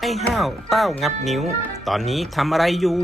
ไอ้ห้าวเต้างับนิ้ว ตอนนี้ทำอะไรอยู่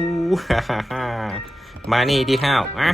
มานี่ดิห้าวอะ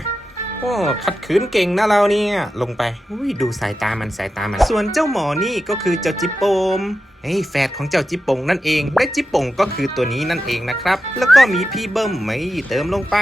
โอ้ขัดขืนเก่งนะเราเนี่ย ลงไป อุ้ยดูสายตามันสายตามัน ส่วนเจ้าหมอนี่ก็คือเจ้าจิปโปม เฮ้ยแฝดของเจ้าจิปปงนั่นเอง และจิปปงก็คือตัวนี้นั่นเองนะครับ แล้วก็มีพี่เบิ้มไหมเติมลงไป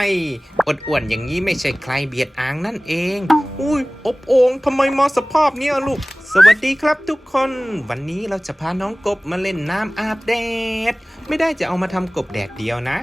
อดอ้วนๆอย่างนี้ไม่ใช่ใครเบียดอางนั่นเอง อุ้ยอบโองทำไมมาสภาพเนี้ยลูก สวัสดีครับทุกคน วันนี้เราจะพาน้องกบมาเล่นน้ำอาบแดด ไม่ได้จะเอามาทำกบแดดเดียวนะ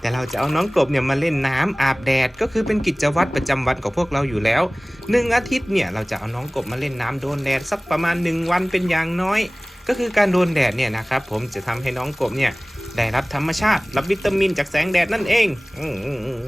แต่เราจะเอาน้องกบเนี่ยมาเล่นน้ำอาบแดดก็คือเป็นกิจวัตรประจำวันของพวกเราอยู่แล้วหนึ่งอาทิตย์เนี่ยเราจะเอาน้องกบมาเล่นน้ำโดนแดดสักประมาณหนึ่งวันเป็นอย่างน้อย ก็คือการโดนแดดเนี่ยนะครับผมจะทำให้น้องกบเนี่ยได้รับธรรมชาติ รับวิตามินจากแสงแดดนั่นเอง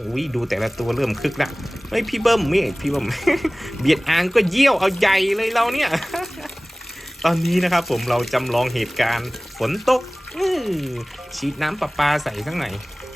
อุ้ยดูแต่ละตัวเริ่มคึกละเฮ้ยพี่เบิ้มนี่พี่เบิ้มเบียดอ่างก็เยี่ยวเอาใหญ่เลยเราเนี่ย ตอนนี้นะครับผมเราจำลองเหตุการณ์ฝนตก อืฉีดน้ำประปาใส่สักหน่อย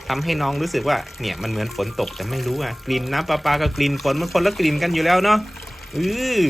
ทำให้น้องรู้สึกว่าเนี่ยมันเหมือนฝนตกแต่ไม่รู้อะกลิ่นน้ำประปากับกลิ่นฝนมันคนละกลิ่นกันอยู่แล้วเนาะอือ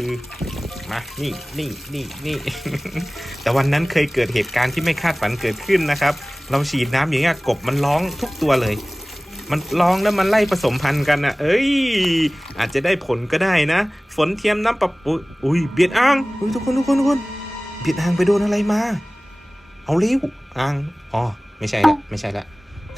มานี่นี่นี่นี่แต่วันนั้นเคยเกิดเหตุการณ์ที่ไม่คาดฝันเกิดขึ้นนะครับ เราฉีดน้ำอย่างเงี้ยกบมันร้องทุกตัวเลย มันร้องแล้วมันไล่ผสมพันธุ์กันนะเอ้ย อาจจะได้ผลก็ได้นะ ฝนเทียมน้ำปะอุยอุ้ยเบียดอ่างอุ้ยทุกคนทุกคนทุกคนเบียดอ่างไปโดนอะไรมา เอาเร็วอ่างอ๋อไม่ใช่ละไม่ใช่ละ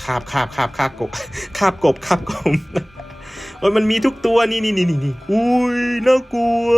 คาบคาบคาบคาบกบคาบกบคาบกบโอ้ยมันมีทุกตัวนี่นี่นี่นี่นี่อุ้ยน่ากลัว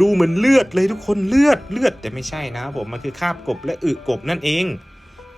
ดูเหมือนเลือดเลยทุกคนเลือดเลือดแต่ไม่ใช่นะผมมันคือคาบกบและอึกบนั่นเอง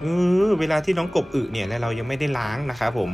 เออเวลาที่น้องกบอึเนี่ยแล้วเรายังไม่ได้ล้างนะครับผม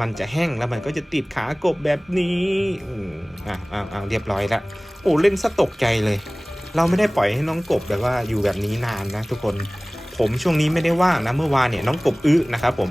มันจะแห้งแล้วมันก็จะติดขากบแบบนี้อืมอะอะอะเรียบร้อยละโอ้เล่นซะตกใจเลย เราไม่ได้ปล่อยให้น้องกบแบบว่าอยู่แบบนี้นานนะทุกคน ผมช่วงนี้ไม่ได้ว่างนะเมื่อวานเนี่ยน้องกบอึนะครับผม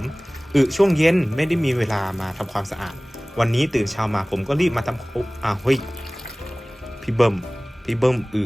อึช่วงเย็นไม่ได้มีเวลามาทำความสะอาด วันนี้ตื่นเช้ามาผมก็รีบมาทำอ้าวเฮ้ยพี่เบิ้มพี่เบิ้มอึ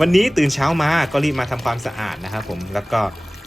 วันนี้ตื่นเช้ามาก็รีบมาทำความสะอาดนะครับผมแล้วก็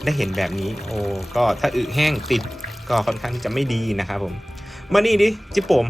ได้เห็นแบบนี้ โอ้ก็ถ้าอึแห้งติดก็ค่อนข้างที่จะไม่ดีนะครับผมมานี่ดิจิโปม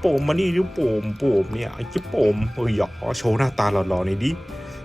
โปมมานี่ดิโปมโปมเนี่ยไอ้จิโปมเฮ้ยอยากขอโชว์หน้าตาหล่อๆหน่อยดิ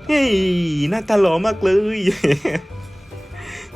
เฮ้ยหน้าตาหล่อมากเลย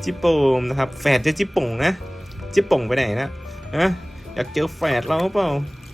จิโปมนะครับ แฝดจะจิโป่งนะ จิโป่งไปไหนนะอะอยากเจอแฝดเราเปล่า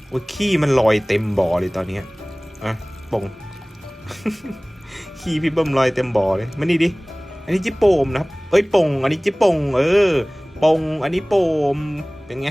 โอ้ขี้มันลอยเต็มบ่อเลยตอนนี้อะป่งขี้พี่เบิ้มลอยเต็มบ่อเลยมานี่ดิ อันนี้จิโปมนะครับ เอ้ยป่ง อันนี้จิโป่งเออปงอันนี้โปม เป็นไง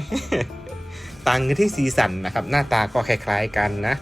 ต่างกันที่สีสันนะครับ หน้าตาก็คล้ายๆกันนะ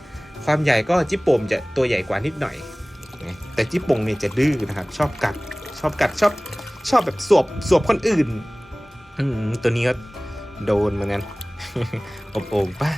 ความใหญ่ก็จิปโปมจะตัวใหญ่กว่านิดหน่อย แต่จิปปงเนี่ยจะดื้อนะครับ ชอบกัด ชอบกัดชอบชอบแบบสวบสวบคนอื่น อืมตัวนี้ก็โดนเหมือนกันอบโอ่งป่ะ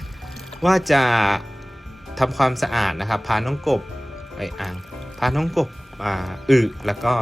ว่าจะทำความสะอาดนะครับ พาน้องกบไปอ่างพาน้องกบอ่าอึแล้วก็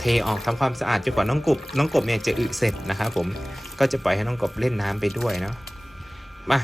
เทออกทำความสะอาดจนกว่าน้องกบน้องกบเนี่ยจะอึเสร็จนะครับผมก็จะปล่อยให้น้องกบเล่นน้ำไปด้วยเนาะมา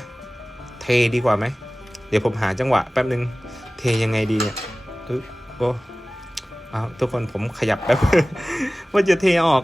เทดีกว่าไหมเดี๋ยวผมหาจังหวะแป๊บนึงเทยังไงดีเนี่ย โอ้เอาทุกคนผมขยับแป๊บว่าจะเทออก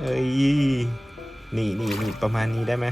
เอ้ยนี่นี่นี่ประมาณนี้ได้ไหม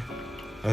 เอ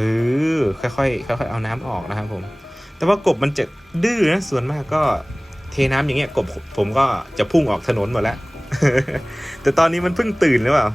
อค่อยๆค่อยๆเอาน้ำออกนะครับผม แต่ว่ากบมันจะดื้อนะส่วนมากก็เทน้ำอย่างเงี้ยกบผมก็จะพุ่งออกถนนหมดแล้วแต่ตอนนี้มันเพิ่งตื่นหรือเปล่า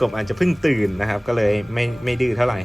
กบอาจจะเพิ่งตื่นนะครับ ก็เลยไม่ไม่ดื้อเท่าไหร่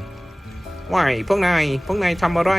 ว่ายพวกนายพวกนายทำอะไร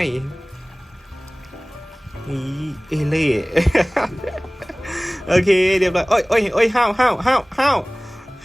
อีเอเล่โอเคเรียบร้อยโอ้ยโอ้ยโอ้ยห้าวห้าวห้าวห้าว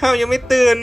ห้าวยังไม่ตื่น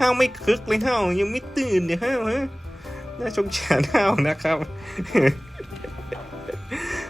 ห้าวไม่คึกเลยห้าวยังไม่ตื่นเดี๋ยวห้าวฮะน่าสงสาห้าวนะครับ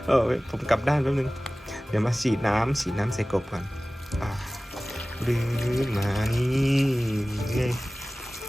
เออผมกลับด้านแป๊บนึง เดี๋ยวมาฉีดน้ำฉีดน้ำใส่กบก่อนอ่าดื้อมานี่ไง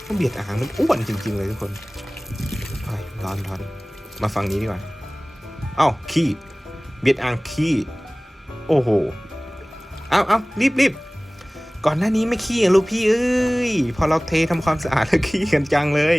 ต้องเบียดอาหารมันอ้วนจริงๆเลยทุกคนร้อนร้อนมาฟังนี้ดีกว่า เอ้าขี้ เบียดอ่างขี้ โอ้โห เอาเอารีบรีบก่อนหน้านี้ไม่ขี้ลูกพี่เอ้ย พอเราเททำความสะอาดแล้วขี้กันจังเลย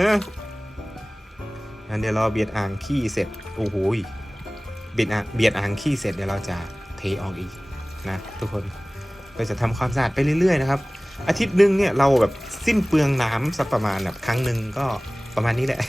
ฮะงั้นเดี๋ยวเราเบียดอ่างขี้เสร็จ โอ้โหเบียดอ่างเบียดอ่างขี้เสร็จเดี๋ยวเราจะเทออกอีกนะ ทุกคนก็จะทำความสะอาดไปเรื่อยๆนะครับ อาทิตย์หนึ่งเนี่ยเราแบบสิ้นเปลืองน้ำสักประมาณแบบครั้งหนึ่งก็ประมาณนี้แหละ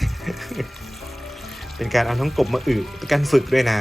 เป็นการเอาน้องกบมาอึเป็นการฝึกด้วยนะ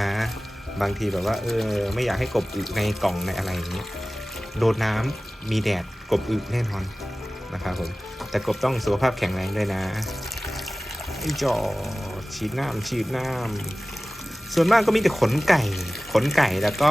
บางทีแบบว่า เออ ไม่อยากให้กบอึในกล่องในอะไรอย่างเงี้ยโดนน้มีแดดกบอึแน่นอนนะครับผมแต่กบต้องสุขภาพแข็งแรงด้วยนะไอ้จอฉีดน้ำฉีดน้ำส่วนมากก็มีแต่ขนไก่ ขนไก่แล้วก็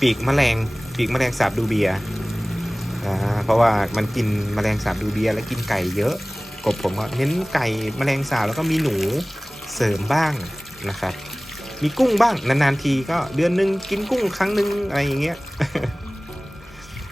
ปีกแมลง ปีกแมลงสาบดูเบียอ่าเพราะว่ามันกินแมลงสาบดูเบียและกินไก่เยอะ กบผมก็เน้นไก่แมลงสาบแล้วก็มีหนู เสริมบ้างนะครับ มีกุ้งบ้างนานๆทีก็เดือนหนึ่งกินกุ้งครั้งหนึ่งอะไรอย่างเงี้ย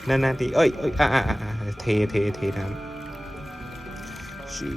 นานๆทีเอ้ยเอ้ยอ่าอ่าอ่าเทเทเทน้ำชื่อ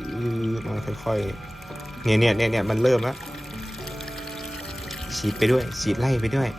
มาค่อยๆเนี่ยเนี่ยเนี่ยเนี่ยมันเริ่มแล้วฉีดไปด้วยฉีดไล่ไปด้วย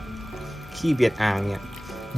ขี้เบียดอ่างเนี่ย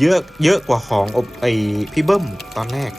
เยอะเยอะกว่าของอบไอพี่เบิ้มตอนแรก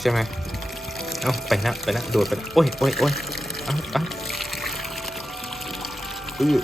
ใช่ไหมเอาไปนะไปนะโดดไปนะโอ้ยโอ้ยโอ้ยเอาเอา อือ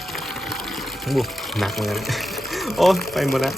โอ้หนักเหมือนกันโอ้ไปหมดแล้ว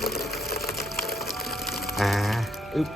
อ่าอึ๊บ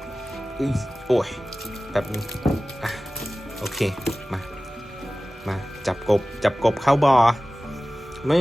อึ๊ยโอ้ยแบบนึงอะโอเค มา มา จับกบ จับกบเข้าบอ่อไม่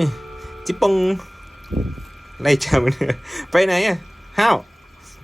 จิปงไล่จับมันไปไหนอะ ห้าว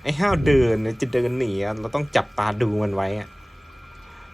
ไอ้ห้าวเดินเนี่ยจะเดินหนีเราต้องจับตาดูมันไว้อะ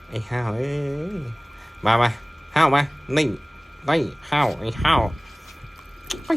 ไอ้ห้าวเอ้ยมามาห้าวมา นี่ นี่ห้าวไอ้ห้าวไป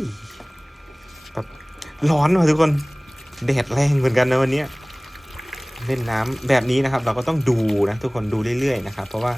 แบบร้อนว่ะทุกคนแดดแรงเหมือนกันนะวันนี้เล่นน้ำแบบนี้นะครับ เราก็ต้องดูนะทุกคนดูเรื่อยๆนะครับ เพราะว่า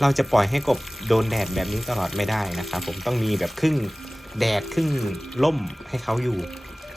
เราจะปล่อยให้กบโดนแดดแบบนี้ตลอดไม่ได้นะครับ ผมต้องมีแบบครึ่งแดดครึ่งล่มให้เขาอยู่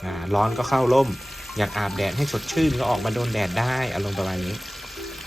อ่าร้อนก็เข้าร่ม อยากอาบแดดให้สดชื่นก็ออกมาโดนแดดได้อารมณ์ประมาณนี้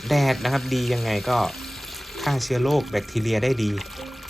แดดนะครับดียังไงก็ฆ่าเชื้อโรคแบคทีเรียได้ดี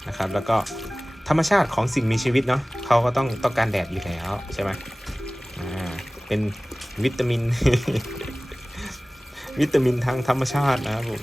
นะครับ แล้วก็ธรรมชาติของสิ่งมีชีวิตเนาะเขาก็ต้องต้องการแดดอยู่แล้วใช่ไหมอ่าเป็นวิตามิน วิตามินทางธรรมชาตินะครับผม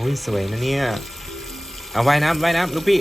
อุ้ยสวยนะเนี่ยเอาว่ายน้ำว่ายน้ำลูกพี่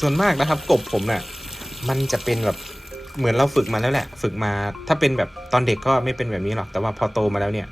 ส่วนมากนะครับ กบผมน่ะ มันจะเป็นแบบเหมือนเราฝึกมาแล้วแหละ ฝึกมา ถ้าเป็นแบบตอนเด็กก็ไม่เป็นแบบนี้หรอก แต่ว่าพอโตมาแล้วเนี่ย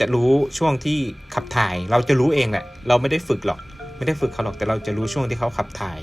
จะรู้ช่วงที่ขับถ่าย เราจะรู้เองแหละ เราไม่ได้ฝึกหรอก ไม่ได้ฝึกเขาหรอกแต่เราจะรู้ช่วงที่เขาขับถ่าย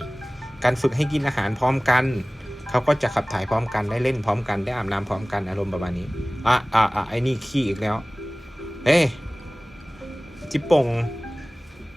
การฝึกให้กินอาหารพร้อมกันเขาก็จะขับถ่ายพร้อมกันได้เล่นพร้อมกันได้อาบน้ำพร้อมกันอารมณ์ประมาณนี้อะอะอะไอ้นี่ขี้อีกแล้วเอ้ยจิปปง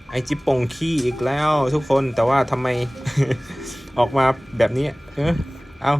ไอ้จิปปงขี้อีกแล้วทุกคนแต่ว่าทำไม ออกมาแบบนี้เออเอา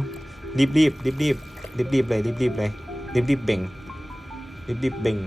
รีบรีบรีบรีบรีบรีบเลยรีบรีบเลยรีบรีบเบ่งรีบรีบเบ่ง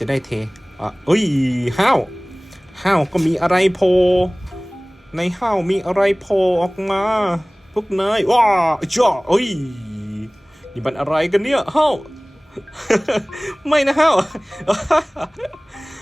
จะได้เทอะเอ้ยห้าวห้าวก็มีอะไรโผล่ในห้าวมีอะไรโผล่ออกมา พวกนายว้าจ้าเอ้ยนี่มันอะไรกันเนี่ยห้าวไม่นะห้าว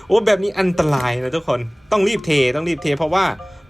โอ้แบบนี้อันตรายนะทุกคนต้องรีบเทต้องรีบเท เพราะว่า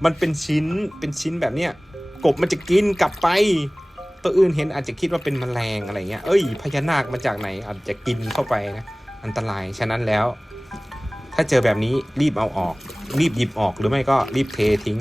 มันเป็นชิ้นเป็นชิ้นแบบเนี้ยกบมันจะกินกลับไป ตัวอื่นเห็นอาจจะคิดว่าเป็นแมลงอะไรเงี้ยเอ้ยพญานาคมาจากไหนอาจจะกินเข้าไปนะ อันตราย ฉะนั้นแล้ว ถ้าเจอแบบนี้รีบเอาออก รีบหยิบออกหรือไม่ก็รีบเททิ้ง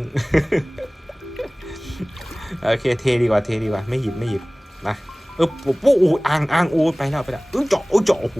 โอเคเทดีกว่าเทดีกว่า ไม่หยิบไม่หยิบนะเออโอ้โหอู้อ่างอ่างโอ้ไปแล้วไปแล้วออเจาะโอ้เจาะโอ้โห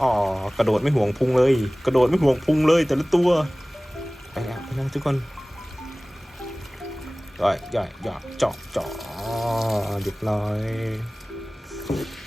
อ๋อกระโดดไม่ห่วงพุงเลย กระโดดไม่ห่วงพุงเลยแต่ละตัว ไปแล้วไปแล้วทุกคนย่อยย่อยย่อยเจาะเจาะเรียบร้อย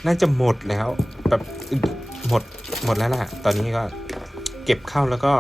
น่าจะหมดแล้วแบบ หมดหมดแล้วล่ะ ตอนนี้ก็เก็บเข้าแล้วก็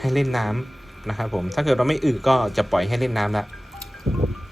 ให้เล่นน้ำนะครับผม ถ้าเกิดเราไม่อึก็จะปล่อยให้เล่นน้ำละ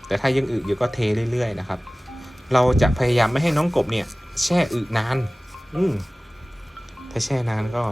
แต่ถ้ายังอึอยู่ก็เทเรื่อยๆนะครับ เราจะพยายามไม่ให้น้องกบเนี่ย แช่อึนาน อืมถ้าแช่นานก็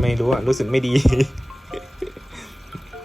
ไม่รู้อะรู้สึกไม่ดี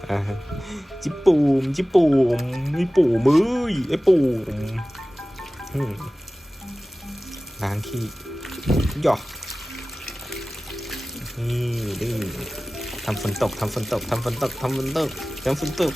อ่าจิปูมจิปูมมีปูมือไอ้ปู่มอืมล้างขี้ หยอกนี่ดื้อทำฝนตกทำฝนตกทำฝนตกทำฝนตกทำฝนตก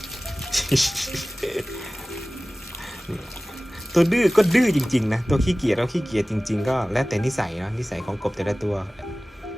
ตัวดื้อก็ดื้อจริง ๆ นะ ตัวขี้เกียจเราขี้เกียจจริง ๆ ก็แล้วแต่นิสัยเนาะนิสัยของกบแต่ละตัว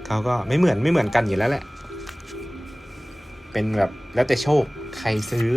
เขาก็ไม่เหมือนไม่เหมือนกันอยู่แล้วแหละ เป็นแบบแล้วแต่โชคใครซื้อ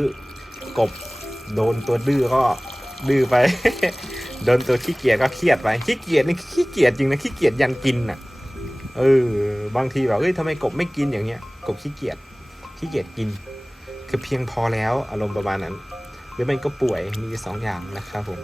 กบโดนตัวดื้อก็ดื้อไป โดนตัวขี้เกียจก็เครียดไปขี้เกียจนี่ขี้เกียจจริงนะขี้เกียจยันกินอะเออบางทีแบบเฮ้ยทำไมกบไม่กินอย่างเงี้ย กบขี้เกียจขี้เกียจกิน คือเพียงพอแล้วอารมณ์ประมาณนั้นหรือมันก็ป่วยมีสองอย่างนะครับผม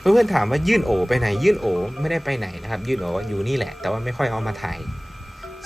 เพื่อนๆถามว่ายื่นโอไปไหน ยื่นโอไม่ได้ไปไหนนะครับ ยื่นโออยู่นี่แหละ แต่ว่าไม่ค่อยเอามาถ่าย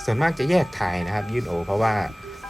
ส่วนมากจะแยกถ่ายนะครับ ยื่นโอเพราะว่า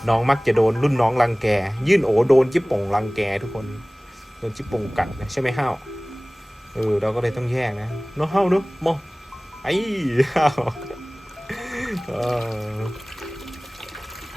น้องมักจะโดนรุ่นน้องรังแก ยื่นโอโดนจิ๊บป่งรังแกทุกคนโดนจิ๊บป่งกัดนะใช่ไหมห้าว เออเราก็เลยต้องแยกนะเน้องห้าเนอะโมไอ้ห้าวเอ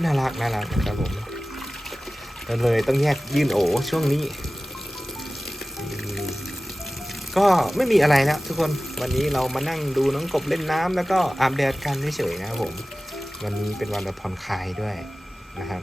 น่ารักน่ารักนะครับผมก็เลยต้องแยกยื่นโอช่วงนี้ ก็ไม่มีอะไรแล้วทุกคนวันนี้เรามานั่งดูน้องกบเล่นน้ำแล้วก็อาบแดดกันเฉยๆนะครับผม วันนี้เป็นวันแบบผ่อนคลายด้วยนะครับ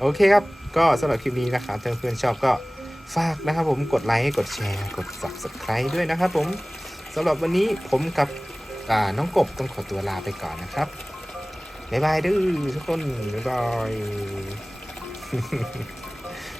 โอเคครับ ก็สำหรับคลิปนี้นะครับถ้าเพื่อนๆชอบก็ ฝากนะครับผมกดไลค์กดแชร์กด subscribe ด้วยนะครับผมสำหรับวันนี้ผมกับน้องกบต้องขอตัวลาไปก่อนนะครับ บ๊ายบายดื้อทุกคน บ๊ายบาย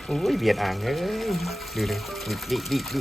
อุ้ยเบียดอ่างเอ้ยดูเลยดิดิดิ